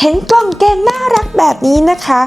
เห็นกล่องเกมน่ารักแบบนี้นะคะ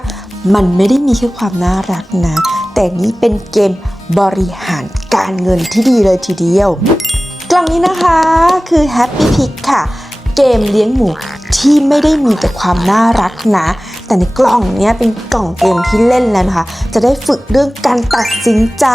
มันไม่ได้มีแค่ความน่ารักนะ แต่นี้เป็นเกมบริหารการเงินที่ดีเลยทีเดียว กล่องนี้นะคะคือ Happy Pig ค่ะ เกมเลี้ยงหมูที่ไม่ได้มีแต่ความน่ารักนะ แต่ในกล่องเนี้ยเป็นกล่องเกมที่เล่นแล้วนะคะ จะได้ฝึกเรื่องการตัดสินใจ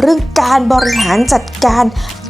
เรื่องการบริหารจัดการ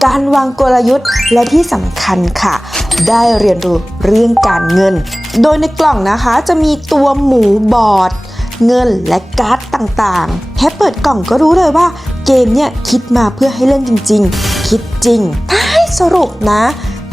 การวางกลยุทธ์ และที่สำคัญค่ะ ได้เรียนรู้เรื่องการเงิน โดยในกล่องนะคะจะมีตัวหมูบอร์ดเงินและการ์ดต่างๆ แค่เปิดกล่องก็รู้เลยว่าเกมเนี่ยคิดมาเพื่อให้เล่นจริง ๆ คิดจริงถ้าให้สรุปนะ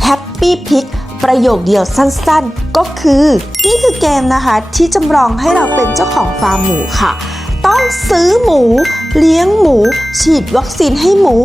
Happy Pick ประโยคเดียวสั้น ๆ ก็คือ นี่คือเกมนะคะที่จำลองให้เราเป็นเจ้าของฟาร์มหมูค่ะ ต้องซื้อหมู เลี้ยงหมู ฉีดวัคซีนให้หมู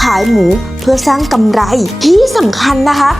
ขายหมูเพื่อสร้างกำไรที่สำคัญนะคะ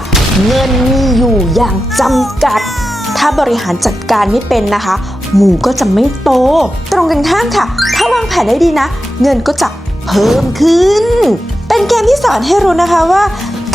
เงินมีอยู่อย่างจำกัด ถ้าบริหารจัดการไม่เป็นนะคะ หมูก็จะไม่โต ตรงกันข้ามค่ะ ถ้าวางแผนได้ดีนะ เงินก็จะเพิ่มขึ้น เป็นเกมที่สอนให้รู้นะคะว่า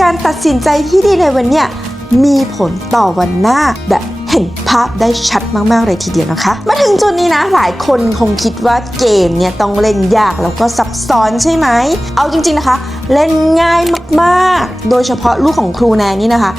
การตัดสินใจที่ดีในวันเนี้ย มีผลต่อวันหน้าแบบเห็นภาพได้ชัดมาก ๆ เลยทีเดียวนะคะ มาถึงจุดนี้นะ หลายคนคงคิดว่าเกมเนี่ยต้องเล่นยากแล้วก็ซับซ้อนใช่ไหม เอาจริง ๆ นะคะ เล่นง่ายมาก ๆ โดยเฉพาะลูกของครูแนนนี่นะคะ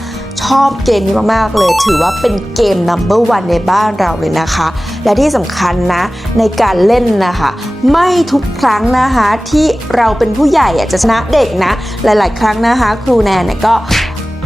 ชอบเกมนี้มาก ๆ เลย ถือว่าเป็นเกม number one ในบ้านเราเลยนะคะ และที่สำคัญนะ ในการเล่นนะคะ ไม่ทุกครั้งนะคะที่เราเป็นผู้ใหญ่จะชนะเด็กนะ หลาย ๆ ครั้งนะคะ ครูแนนเนี่ยก็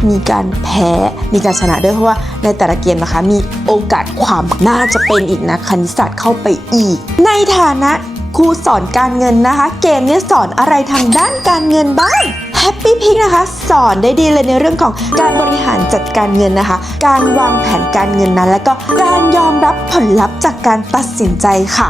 มีการแพ้มีการชนะด้วยเพราะว่าในแต่ละเกมนะคะ มีโอกาสความน่าจะเป็นอีกนะคณิตศาสตร์เข้าไปอีก ในฐานะครูสอนการเงินนะคะ เกมนี้สอนอะไรทางด้านการเงินบ้าง Happy Pick นะคะ สอนได้ดีเลยในเรื่องของการบริหารจัดการเงินนะคะ การวางแผนการเงินนั้น แล้วก็การยอมรับผลลัพธ์จากการตัดสินใจค่ะ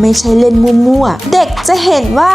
ไม่ใช่เล่นมั่วๆ เด็กจะเห็นว่า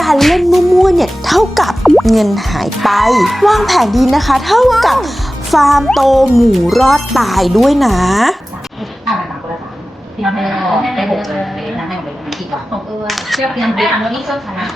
การเล่นมั่วๆเนี่ยเท่ากับเงินหายไป วางแผนดีนะคะ เท่ากับฟาร์มโตหมูรอดตายด้วยนะ อ่านหนังคนละสามที่เราให้ได้หกเลยนะให้หมดเลยกี่กว่าของเออเชื่อเพียงเดียววันนี้ก็สาระ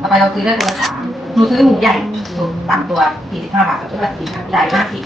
ต่อไปเราซื้อได้คนละสามหนูซื้อหมูใหญ่ถูกสามตัวสี่สิบห้าบาทกับตัวละสี่ห้าใหญ่มากที่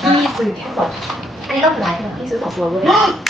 ที่ซื้อแค่สองอันนี้ก็หลายที่ซื้อสองตัวเลย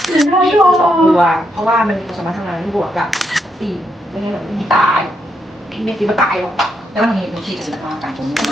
ซื้อสองตัวเพราะว่ามันสามารถทำงานบวกกับสี่ ไม่งั้นมีตายไม่คิดว่าตายหรอกแล้วมันมีเป็นชีจะมาการตรงนี้เ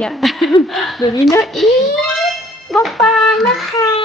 นี่ยเดี๋ยวนี้เนอะอีบอกปางนะคะ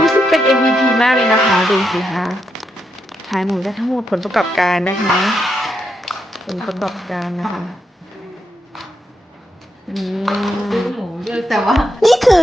รู้สึกเป็น MVP มากเลยนะคะดูสิคะขายหมูได้ทั้งหมดผลประกอบการนะคะ ผลประกอบการนะคะอืม ซื้อหมูเยอะแต่ว่า นี่คือ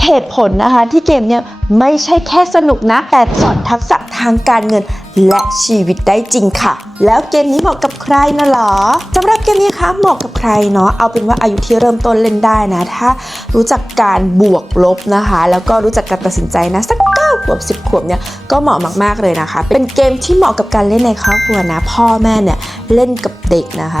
เหตุผลนะคะที่เกมเนี่ยไม่ใช่แค่สนุกนะ แต่สอนทักษะทางการเงิน และชีวิตได้จริงค่ะ แล้วเกมนี้เหมาะกับใครนะหรอสำหรับเกมนี้คะเหมาะกับใครเนาะเอาเป็นว่าอายุที่เริ่มต้นเล่นได้นะ ถ้ารู้จักการบวกลบนะคะ แล้วก็รู้จักการตัดสินใจนะสักเก้าขวบสิบขวบเนี่ยก็เหมาะมากๆเลยนะคะ เป็นเกมที่เหมาะกับการเล่นในครอบครัวนะ พ่อแม่เนี่ยเล่นกับเด็กนะคะ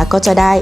ก็จะได้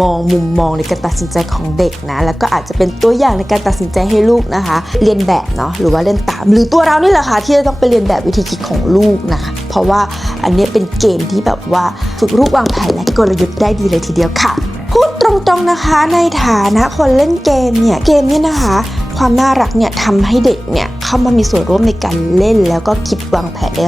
มองมุมมองในการตัดสินใจของเด็กนะแล้วก็อาจจะเป็นตัวอย่างในการตัดสินใจให้ลูกนะคะ เรียนแบบเนาะหรือว่าเล่นตาม หรือตัวเรานี่แหละค่ะที่จะต้องไปเรียนแบบวิธีคิดของลูกนะคะ ราะว่าอันเนี้ยเป็นเกมที่แบบว่าฝึกลูกวางแผนและกลยุทธ์ได้ดีเลยทีเดียวค่ะ พูดตรงๆนะคะในฐานะคนเล่นเกมเนี่ยเกมเนี่ยนะคะความน่ารักเนี่ยทำให้เด็กเนี่ยเข้ามามีส่วนร่วมในการเล่นแล้วก็คิดวางแผนได้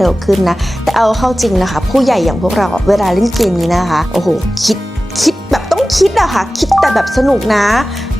เร็วขึ้นนะ แต่เอาเข้าจริงนะคะ ผู้ใหญ่อย่างพวกเราอะเวลาเล่นเกมนี้นะคะ โอ้โห คิดคิดแบบต้องคิดอะค่ะ คิดแต่แบบสนุกนะ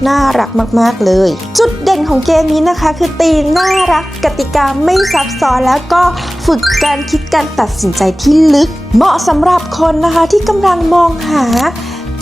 น่ารักมากๆเลย จุดเด่ นของเกมนี้นะคะ คือตีมน่ารักกติกาไม่ซับซ้อนแล้วก็ฝึกการคิดการตัดสินใจที่ลึก เหมาะสำหรับคนนะคะที่กำลังมองหา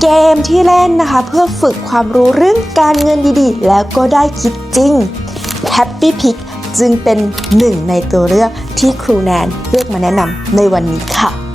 เกมที่เล่นนะคะ เพื่อฝึกความรู้เรื่องการเงินดีๆ แล้วก็ได้คิดจริง Happy Pick จึงเป็นหนึ่งในตัวเลือกที่ครูแนนเลือกมาแนะนำในวันนี้ค่ะ